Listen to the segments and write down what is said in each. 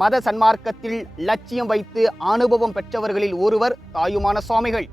மத சன்மார்க்கத்தில் லட்சியம் வைத்து அனுபவம் பெற்றவர்களில் ஒருவர் தாயுமான சுவாமிகள்.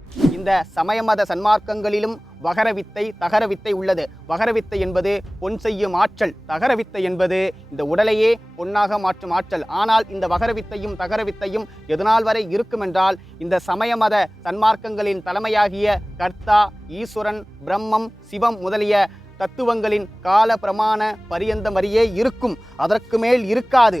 இந்த சமய மத சன்மார்க்கங்களிலும் வகரவித்தை தகரவித்தை உள்ளது. வகரவித்தை என்பது பொன் செய்யும் ஆற்றல். தகரவித்தை என்பது இந்த உடலையே பொன்னாக மாற்றும் ஆற்றல். ஆனால் இந்த வகரவித்தையும் தகரவித்தையும் எதனால் வரை இருக்கும் என்றால் இந்த சமய மத சன்மார்க்கங்களின் தலைமையாகிய கர்த்தா ஈஸ்வரன் பிரம்மம் சிவம் முதலிய தத்துவங்களின் கால பிரமாண பரியந்தம் வரியே இருக்கும். அதற்கு மேல் இருக்காது.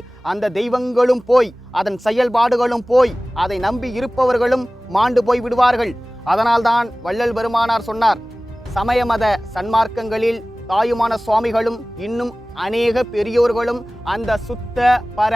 அந்த தெய்வங்களும் போய் அதன் செயல்பாடுகளும் போய் அதை நம்பி இருப்பவர்களும் மாண்டு போய் விடுவார்கள். அதனால்தான் வள்ளல் பெருமானார் சொன்னார் சமய மத சன்மார்க்கங்களில் தாயுமான சுவாமிகளும் இன்னும் அநேக பெரியோர்களும் அந்த சுத்த பர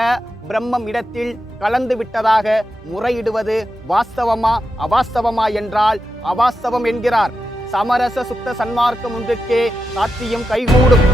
பிரம்மம் இடத்தில் கலந்து விட்டதாக முறையிடுவது வாஸ்தவமா அவாஸ்தவமா என்றால் அவாஸ்தவம் என்கிறார். சமரச சுத்த சன்மார்க்கம் ஒன்றுக்கே சாத்தியம் கைகூடும்.